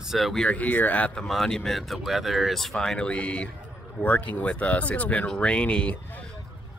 So we are here at the monument. The weather is finally working with us. It's been rainy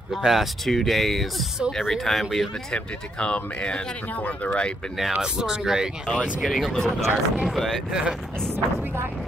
the past um, two days every time we have when we came attempted to come and at it now. perform the rite, but now it looks great. Oh, it's getting a little dark, but As soon as we got here,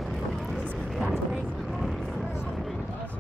as soon as we got today,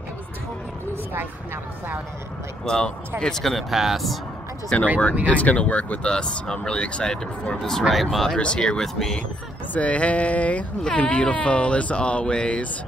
it was totally blue sky without a cloud in it. Like well, it's gonna pass. I'm It's just gonna work. when we got It's gonna work with us. I'm really excited to perform this Rite, Mothra's here with me. Say hey, looking beautiful as always.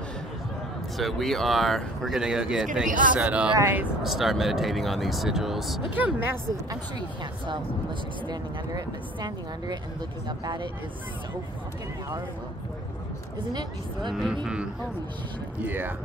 So we are. We're gonna go get gonna things awesome, set up. guys. Start meditating on these sigils. Look how massive. I'm sure you can't tell unless you're standing under it, but standing under it and looking up at it is so fucking powerful. Isn't it? You feel it, baby? Mhm. Holy shit. Yeah,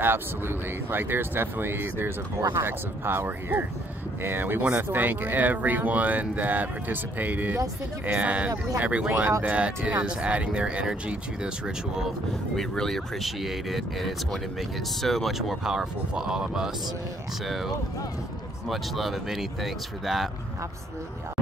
absolutely. Like there's definitely there's a vortex of power here, and we want to thank we're in around everyone that participated Yes, thank you for signing and up. We had a great everyone that is adding their energy to this ritual. We really appreciate it, and it's going to make it so much more powerful for all of us. So much love and many thanks for that. Absolutely.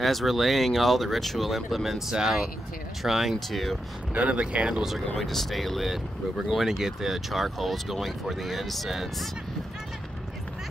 As we're laying all the ritual implements out, Trying to. none of the candles are going to stay lit, but we're going to get the charcoals going for the incense.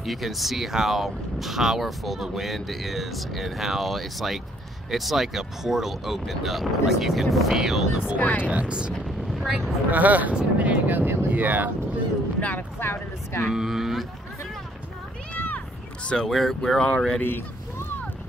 You can see how powerful the wind is and how it's like it's like a portal opened up. Like you can feel the vortex. Right before Uh-huh. we a minute ago, it was Yeah. blue, not a cloud in the sky. Mm. So we're we're already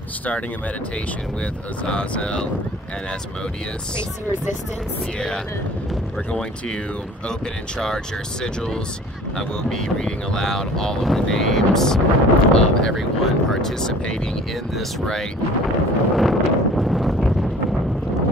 starting a meditation with Azazel and Asmodeus. Facing resistance. Yeah. We're going to open and charge your sigils. I will be reading aloud all of the names of everyone participating in this rite,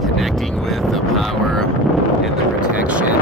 connecting with the power and the protection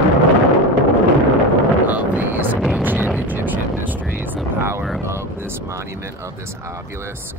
of these ancient Egyptian mysteries, the power of this monument, of this obelisk.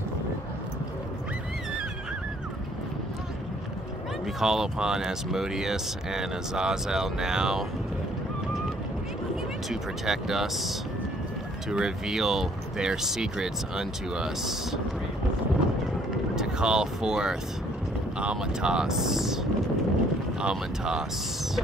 We call upon Asmodeus and Azazel now to protect us, to reveal their secrets unto us, to call forth Ametaz, Ametaz,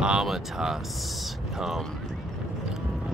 Ametaz, come,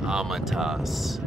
Ametaz,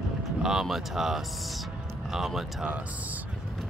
Ametaz, Ametaz,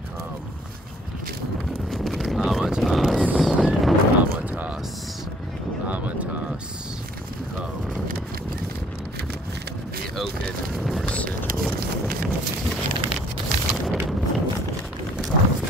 come. Ametaz, Ametaz, come. We open your sigil.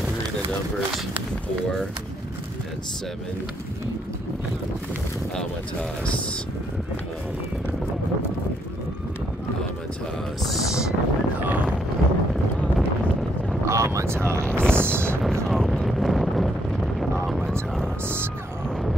Through the four and seven. Ametaz, um, um, come. Ametaz. Ametaz, come.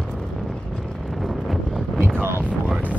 We call forth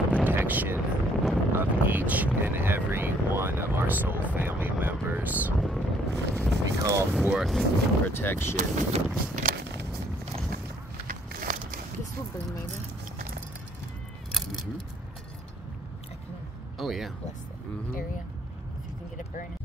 the protection of each and every one of our soul family members. We call forth protection. This will burn maybe. Mm-hmm. I can Oh yeah. bless the Mhm. area if you can get it burning.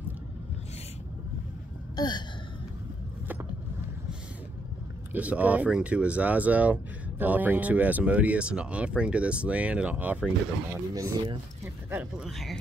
This Good. offering to Azazel, The offering to. Asmodeus, and an offering to this land, and an offering to the monument here. Here, put that up a little higher.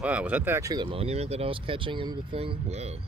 Wow, was that the- actually the monument that I was catching in the thing? Whoa.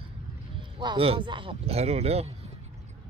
Wow, Look. how's that happening? I don't know.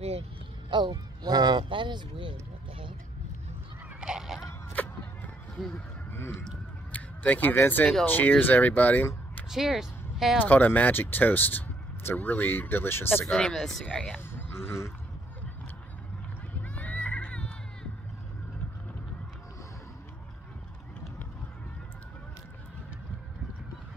Weird. Oh, wow, Huh. that is weird. What the heck? Thank you, Vincent. Cheers, everybody. Cheers. Hell. It's called a Magic Toast. It's a really delicious That's cigar. the name of the cigar, yeah. hmm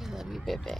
I love you, baby.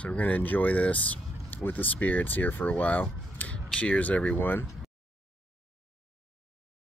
So we're gonna enjoy this with the spirits here for a while. Cheers, everyone.